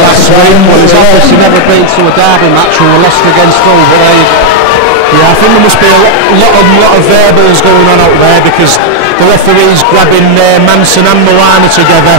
last week. Well, he's obviously never been to a derby match and we lost against Hull, but there you Yeah, I think there must be a lot of lot of verbals going on out there because the referee's grabbing uh, Manson and Moana together,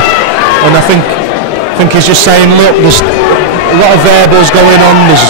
and I think I think he's just saying, look, there's a lot of verbals going on. There's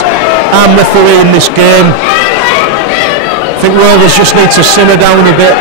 I'm refereeing this game. I think Rovers just need to simmer down a bit.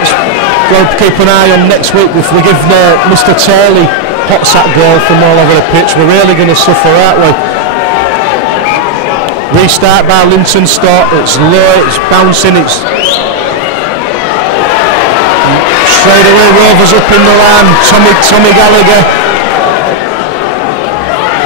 Go keep an eye on next week if we give uh, Mr. Turley hot sack girl from all over the pitch. We're really going to suffer, aren't we? Restart by Lynton Stott. It's low, it's bouncing, it's straight away Rovers up in the line. Tommy Tommy Gallagher.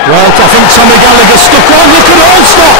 Well, I think Tommy Gallagher stuck on. Look at Holdstock.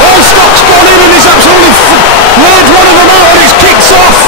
Holdstock's gone in and he's absolutely f- laid one of them out and it's kicked off.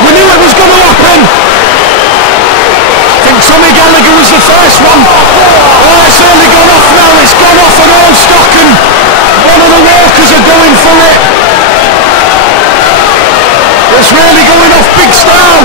We knew it was going to happen. I think Tommy Gallagher was the first one. Oh, it's only gone off now. It's gone off and Allstock and one of the walkers are going for it. It's really going off big style.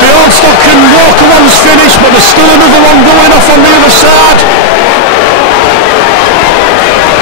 The Holdstock and Walker one's finished, but there's still another one going off on the other side.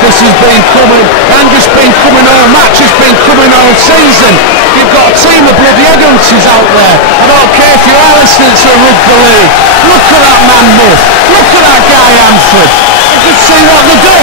This has been coming, and just been coming all match, it's been coming all season. You've got a team of bloody headhunters out there. I don't care if you are listening to rugby league. Look at that man Muff. Look at that guy Hanford. You can see what they do.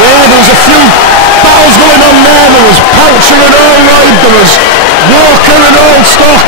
Yeah, there was a few battles going on there. There was Poucher and was Walker and Holdstock.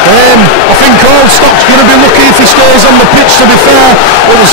Um, I think Holdstock's going to be lucky if he stays on the pitch, to be fair. It was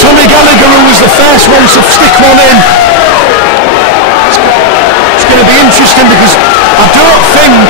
Tommy Gallagher who was the first one to stick one in. It's going to be interesting because I don't think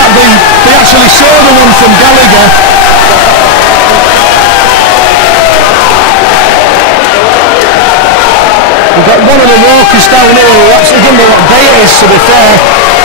that they, they actually saw the one from Gallagher. The walkers down here actually don't know what day it is to be fair.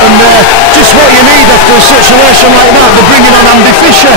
And uh, just what you need after a situation like that, they're bringing on Andy Fisher.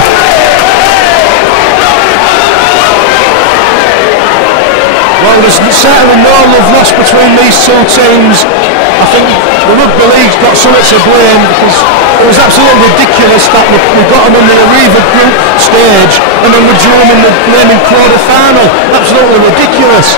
Well, there's certainly no love lost between these two teams. I think the rugby league's got something to blame because it was absolutely ridiculous that we, we got them in the Arriva group stage and then we drew them in the naming quarter final. Absolutely ridiculous.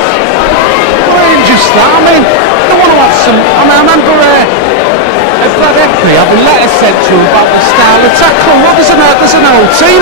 Well, ain't just that. I mean, they want to have some. I mean, I remember uh, Brad Epley having letters sent to him about the style of tackle. What there's an, there's an old team